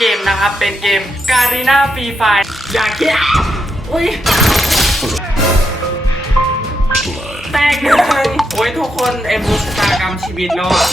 เกมนะครับ เป็นเกมการีนาฟรีไฟอยากเกี้ยอุ้ยแตกหนึ่งโอ้ยทุกคนเอ็มรู้ชะตากรรมชีวิตแล้วอะ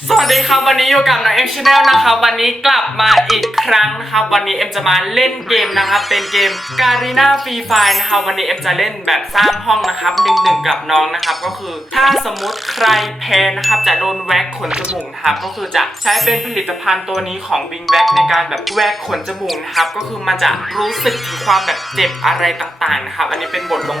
สวัสดีครับวันนี้อยู่กับน้องเอ็มชาแนลนะครับวันนี้กลับมาอีกครั้งนะครับวันนี้เอ็มจะมาเล่นเกมนะครับเป็นเกมการีนาฟรีไฟนะครับวันนี้เอ็มจะเล่นแบบสร้างห้องนะครับหนึ่งหนึ่งกับน้องนะครับก็คือถ้าสมมติใครแพ้นะครับจะโดนแว็กขนจมูกนะครับก็คือจะใช้เป็นผลิตภัณฑ์ตัวนี้ของบิงแว็กในการแบบแวกขนจมูกนะครับก็คือมันจะรู้สึกถึงความแบบเจ็บอะไรต่างๆนะครับอันนี้เป็นบทลง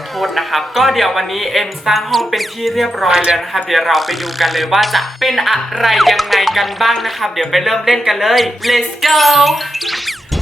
โทษนะครับก็เดี๋ยววันนี้เอ็มสร้างห้องเป็นที่เรียบร้อยแล้วนะครับเดี๋ยวเราไปดูกันเลยว่าจะเป็นอะไรยังไงกันบ้างนะครับ เดี๋ยวไปเริ่มเล่นกันเลย let's go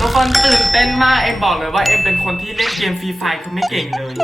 ทุกคนตื่นเต้นมาก เอ็มบอกเลยว่าเอ็มเป็นคนที่เล่นเกมฟรีไฟคือไม่เก่งเลย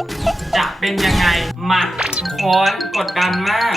จะเป็นยังไงมาทุกคนกดดันมาก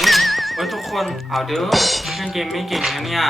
อุ๊ยโอ้ยทุกคนเอาเด้อเล่นเกมไม่เก่งนะเนี่ย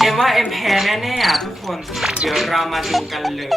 เอ็มว่าเอ็มแพ้แน่ๆอะทุกคน เดี๋ยวเรามาดูกันเลย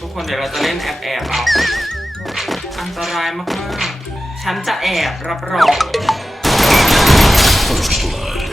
ทุกคนเดี๋ยวเราจะเล่นแอบแอบๆเอา อันตรายมากๆ ฉันจะแอบรับรอง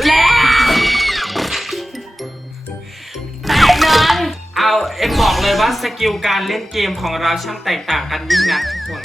แล้วแตกหนึ่งเอาเอ็มบอกเลยว่าสกิลการเล่นเกมของเราช่างแตกต่างกันยิ่งนักทุกคน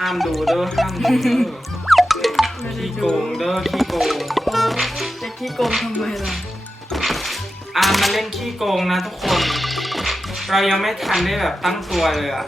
ห้ามดูเด้อห้ามดูเด้อขี้โกงเด้อขี้โกงจะขี้โกงทำไมล่ะอามมาเล่นขี้โกงนะทุกคน เรายังไม่ทันได้แบบตั้งตัวเลยอะ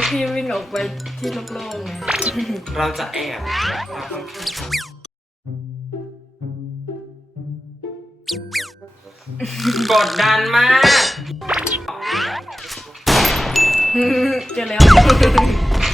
ก็พี่วิ่งออกไปที่โล่งๆไงเราจะแอบเราค่อนข้างทำกดดันมาก เจอแล้ว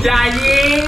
อย่ายิง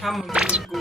ถ้ามึงไม่ยิงกู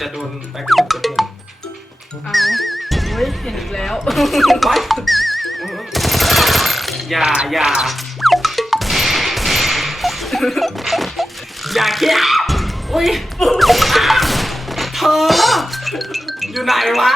จะโดนแบคขุดจมูกเอาเฮ้ยเห็นอีกแล้ววัดอย่าอย่า อย่าเกี้ยอุ้ยเธออยู่ไหนวะ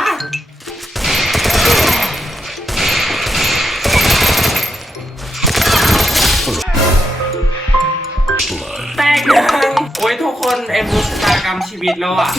แตกหนึ่งโอ้ยทุกคนเอ็มรู้ชะตากรรมชีวิตแล้วอะ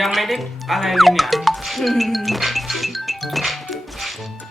ยังไม่ได้อะไรเลยเนี่ย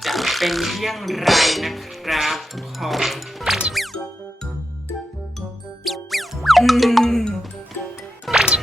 จะเป็นเยี่ยงไรนะครับทุกคน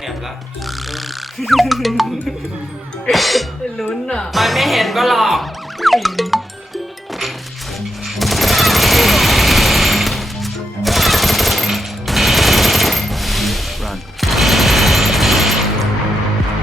แอบละเริ่มลุ้นอะมันไม่เห็นก็หลอก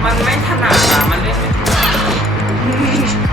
มันไม่ถนัดอะมันเล่นไม่ถนัด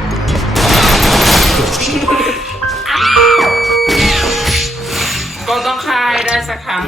ก็ต้องคายได้สักครั้ง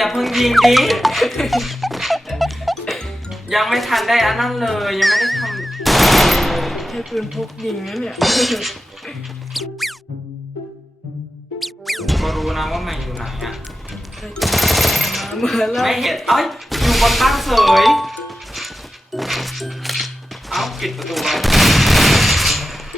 อามอย่าเพิ่งยิงดิยังไม่ทันได้อันนั้นเลย ยังไม่ได้ทำใช้ปืนพกยิงนะเนี่ยก็รู้นะว่าใหม่อยู่ไหนอะมาเมื่อแล้วไม่เห็นเอ้ยอยู่บนบ้านเสยเอ้าปิดประตูไว้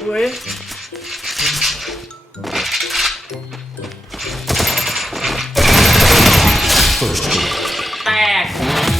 เว้ย แตก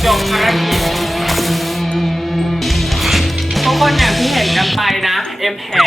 จบภารกิจทุกคนอย่างที่เห็นกันไปนะ เอ็มแพ้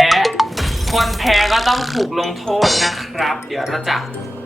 คนแพ้ก็ต้องถูกลงโทษนะครับ เดี๋ยวเราจะ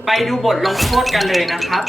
ไปดูบทลงโทษกันเลยนะครับ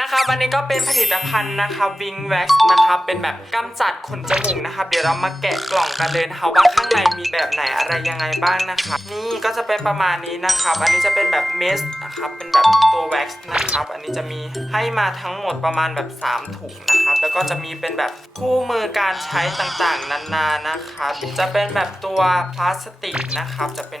นะครับอันนี้ก็เป็นผลิตภัณฑ์นะครับวิงแว็กซ์นะครับเป็นแบบกำจัดขนจมูกนะครับเดี๋ยวเรามาแกะกล่องกันเลยนะคะว่าข้างในมีแบบไหนอะไรยังไงบ้างนะครับนี่ก็จะเป็นประมาณนี้นะครับอันนี้จะเป็นแบบเมสนะครับเป็นแบบ แว็กซ์นะครับ อันนี้จะมีให้มาทั้งหมดประมาณแบบ 3 ถุงนะครับ แล้วก็จะมีเป็นแบบคู่มือการใช้ต่างๆ นานานะครับ จะเป็นแบบตัวพลาสติกนะครับ จะเป็น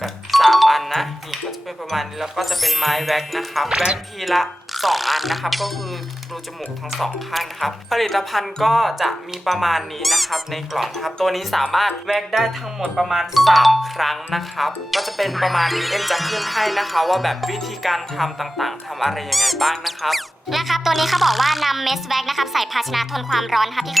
แบบ 3 อันนะ นี่ก็จะเป็นประมาณนี้ แล้วก็จะเป็นไม้แว็กซ์นะครับ แว็กซ์ทีละ 2 อันนะครับ ก็คือรูจมูกทั้งสองข้างนะครับ ผลิตภัณฑ์ก็จะมีประมาณนี้นะครับ ในกล่องครับ ตัวนี้สามารถแวกได้ทั้งหมดประมาณ 3 ครั้งนะครับ ก็จะเป็นประมาณนี้เอ็มจะขึ้นให้นะคะ ว่าแบบวิธีการทำต่างๆทำอะไรยังไงบ้างนะครับ นะครับตัวนี้เขาบอกว่านำเมสแว็กนะครับใส่ภาชนะทนความร้อนครับที่เ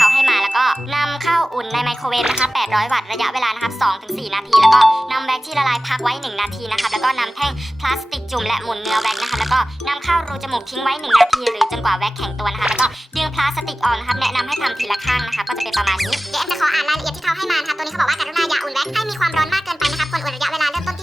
ขาให้มาแล้วก็นำเข้าอุ่นในไมโครเวฟนะครับ800 วัตต์ระยะเวลานะครับ2-4 นาที แล้วก็นำแว็กที่ละลายพักไว้ 1 นาทีนะครับแล้วก็นำแท่งพลาสติกจุ่มและหมุนเนื้อแว็กนะครับแล้วก็นำเข้ารูจมูกทิ้งไว้ 1 นาที หรือจนกว่าแว็กแข็งตัวนะครับแล้วก็ดึงพลาสติกออกนะครับแนะนำให้ทำทีละข้างนะครับก็จะเป็นประมาณนี้เดี๋ยวเอ็มจะขออ่านรายละเอียดที่เขาให้มานะครับตัวนี้เขาบอกว่าการุณาอย่าอุ่นแว็กให้มีความร้อนมากเกินไปนะครับควรอุ่นระยะเวลาเริ่มต้น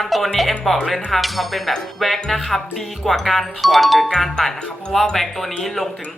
ผลิตภัณฑ์ตัวนี้เอ็มบอกเลยนะคะเขาเป็นแบบแว็กนะครับดีกว่าการถอนหรือการตัดนะครับเพราะว่าแว็กตัวนี้ลงถึง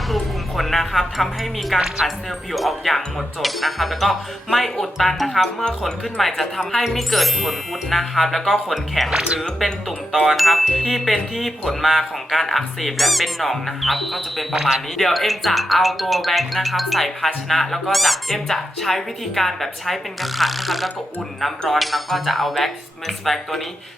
รากรูขุมขนนะครับทำให้มีการผลัดเซลล์ผิวออกอย่างหมดจดนะครับ แล้วก็ไม่อุดตันนะครับ เมื่อขนขึ้นใหม่จะทำให้ไม่เกิดขนพุดนะครับ แล้วก็ขนแข็งหรือเป็นตุ่มตอนครับ ที่เป็นที่ผลมาของการอักเสบและเป็นหนองนะครับ ก็จะเป็นประมาณนี้ เดี๋ยวเอ็มจะเอาตัวแว็กนะครับ ใส่ภาชนะ แล้วก็จะเอ็มจะใช้วิธีการแบบใช้เป็นกระถางนะครับ แล้วก็อุ่นน้ำร้อนแล้วก็จะเอาแว็กเมสแว็กตัวนี้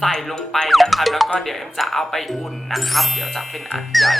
ใส่ลงไปนะครับ แล้วก็เดี๋ยวเอ็มจะเอาไปอุ่นนะครับ เดี๋ยวจะเป็นอันใหญ่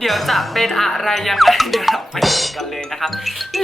เดี๋ยวจะเป็นอะไรยังไงเดี๋ยวเราไปดูกันเลยนะครับ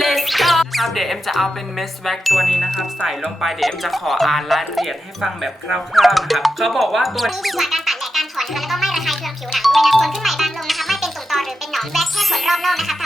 let's go ครับเดี๋ยวเอ็มจะเอาเป็นเมสแว็กตัวนี้นะครับ ใส่ลงไปเดี๋ยวเอ็มจะขออ่านรายละเอียดให้ฟังแบบคร่าวๆนะครับเขาบอกว่าตัวนี้ดีกว่าการตัดและการถอนนะคะแล้วก็ไม่ระคายเคืองผิวหนังด้วยนะคนขึ้นใหม่บางลงนะคะไม่เป็นตุ่มตอหรือเป็นหนองแวกแค่ขนรอบนอกนะคะ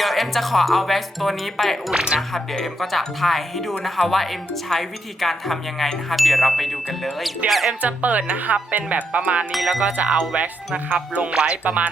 ดี๋ยวเอ็มจะขอเอาแว็กซ์ตัวนี้ไปอุ่นนะครับเดี๋ยวเอ็มก็จะถ่ายให้ดูนะคะว่าเอ็มใช้วิธีการทำยังไงนะครับเดี๋ยวเราไปดูกันเลย เดี๋ยวเอ็มจะเปิดนะครับเป็นแบบประมาณนี้แล้วก็จะเอาแว็กซ์นะครับลงไว้ประมาณ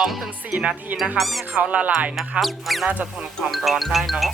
2-4 นาทีนะครับให้เขาละลายนะครับ มันน่าจะทนความร้อนได้เนาะ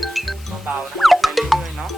เบาๆนะไปเรื่อยๆเนาะ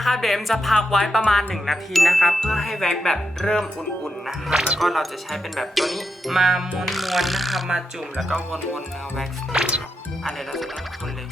นะครับเดี๋ยวเอ็มจะพักไว้ประมาณ 1 นาทีนะครับเพื่อให้แว็กแบบเริ่มอุ่นๆนะครับแล้วก็เราจะใช้เป็นแบบตัวนี้มาม้วนๆนะครับมาจุ่มแล้วก็วนๆเนื้อแว็กซ์นะครับอันเดี๋ยวเราจะเริ่มคนเลย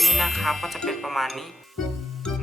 นี่นะครับก็จะเป็นประมาณนี้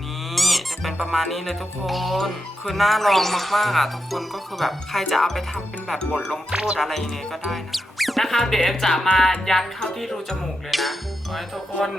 นี่จะเป็นประมาณนี้เลยทุกคน คือน่าลองมากๆอะทุกคนก็คือแบบใครจะเอาไปทำเป็นแบบบทลงโทษอะไรยังไงก็ได้นะครับ นะครับเดี๋ยวเอ็มจะมายัดเข้าที่รูจมูกเลยนะขอให้ทุกคน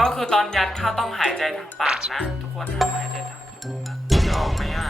ก็คือตอนยัดเข้าต้องหายใจทางปากนะ ทุกคนห้ามหายใจทางจมูกนะจะออกไหมอะ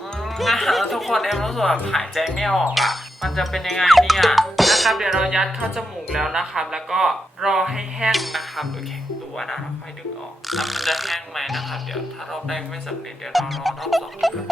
อืมนะแล้วทุกคนเอ็มรู้สึกแบบหายใจไม่ออกอะ มันจะเป็นยังไงเนี่ยนะครับเดี๋ยวเรายัดเข้าจมูกแล้วนะครับ แล้วก็รอให้แห้งนะครับหรือแข็ งตัวนะแล้วค่อยดึงออกแล้วมันจะแห้งไหมนะครับเดี๋ยวถ้ารอบแรกไม่สำเร็จเดี๋ยวเรารอรอบสองนะครับ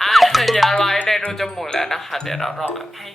อะอย่าไว้ในรูจมูกแล้วนะคะ เดี๋ยวเรารอแบบให้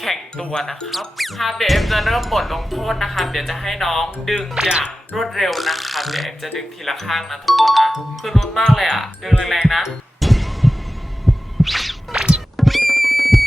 แข็งตัวนะครับครับเดี๋ยวเอ็มจะเริ่มบทลงโทษนะครับเดี๋ยวจะให้น้องดึงอย่างรวดเร็วนะครับเดี๋ยวเอ็มจะดึงทีละข้างนะทุกคนนะคือรุนมากเลยอะ ดึงแรงๆนะ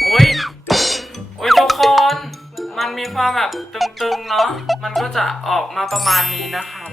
โอ้ยโอ้ยทุกคน มันมีความแบบตึงๆเนาะ มันก็จะออกมาประมาณนี้นะคะ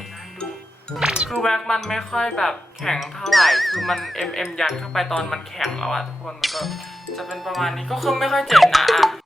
คือแว็กมันไม่ค่อยแบบแข็งเท่าไหร่ คือมันเอ็มเอ็มยัดเข้าไปตอนมันแข็งแล้วอะทุกคน มันก็จะเป็นประมาณนี้ ก็คือไม่ค่อยเจ็บนะอะ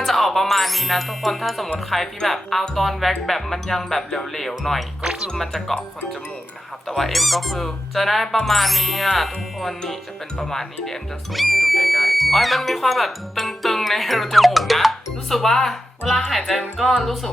มันจะออกประมาณนี้นะ ทุกคนถ้าสมมติใครที่แบบเอาตอนแว็กแบบมันยังแบบเหลวๆหน่อย ก็คือมันจะเกาะขนจมูกนะครับ แต่ว่าเอ็มก็คือจะได้ประมาณนี้อะทุกคนนี่จะเป็นประมาณนี้เดี๋ยวเอ็มจะซูมให้ดูใกล้ๆอ๋อมันมีความแบบตึงๆในรูจมูกนะ รู้สึกว่าเวลาหายใจมันก็รู้สึก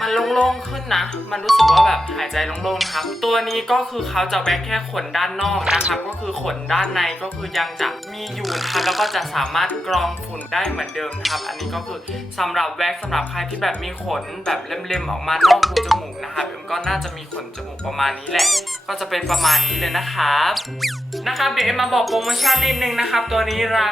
มันโล่งๆขึ้นนะ มันรู้สึกว่าแบบหายใจโล่งๆครับ ตัวนี้ก็คือเขาจะแว็กแค่ขนด้านนอกนะครับ ก็คือขนด้านในก็คือยังจะมีอยู่นะครับแล้วก็จะสามารถกรองฝุ่นได้เหมือนเดิมนะครับ อันนี้ก็คือสำหรับแว็กสำหรับใครที่แบบมีขนแบบเล็มๆออกมานอกรูจมูกนะครับเอ็มก็น่าจะมีขนจมูกประมาณนี้แหละ ก็จะเป็นประมาณนี้เลยนะครับ นะครับเดี๋ยวเอ็มมาบอกโปรโมชั่นนิดนึงนะครับ ตัวนี้รา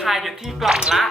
คาอยู่ที่กล่องละ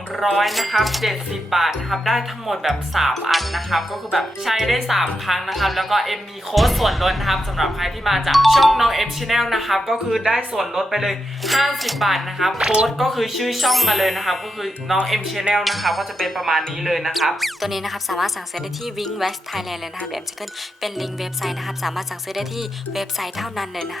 200นะครับ70 บาทนะครับได้ทั้งหมดแบบ 3 อันนะครับ ก็คือแบบใช้ได้ 3 ครั้งนะครับ แล้วก็เอ็มมีโค้ดส่วนลดนะครับสำหรับใครที่มาจากช่องน้องเอ็มชแนลนะครับก็คือได้ส่วนลดไปเลย 50 บาทนะครับโค้ดก็คือชื่อช่องมาเลยนะครับ ก็คือน้องเอ็มชแนลนะครับก็จะเป็นประมาณนี้เลยนะครับ ตัวนี้นะครับสามารถสั่งซื้อได้ที่ Wing Wax Thailand เลยนะครับเดี๋ยวเอ็มจะขึ้นเป็นลิงก์เว็บไซต์นะครับสามารถสั่งซื้อได้ที่เว็บไซต์เท่านั้นเลยนะค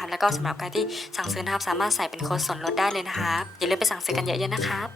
รับแล้วก็สำหรับใครที่สั่งซื้อนะครับนะครับสามารถใส่เป็นโค้ดส่วนลดได้เลยนะครับอย่าลืมไปสั่งซื้อกันเยอะๆนะครับ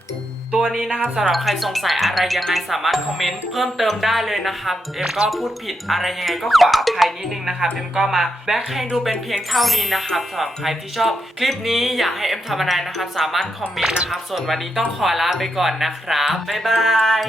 ตัวนี้นะครับสำหรับใครสงสัยอะไรยังไงสามารถคอมเมนต์เพิ่มเติมได้เลยนะครับ เอ็มก็พูดผิดอะไรยังไงก็ขออภัยนิดนึงนะครับ เอ็มก็มาแบ็คให้ดูเป็นเพียงเท่านี้นะครับสำหรับใครที่ชอบคลิปนี้อยากให้เอ็มทำอะไรนะครับ สามารถคอมเมนต์นะครับ ส่วนวันนี้ต้องขอลาไปก่อนนะครับบ๊ายบาย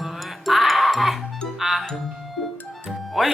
อ้ยอะอะโอ้ย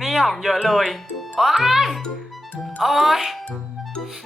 นี่ออกเยอะเลยโอ้ย โอ้ย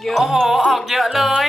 เยอะ โอ้โห ออกเยอะเลย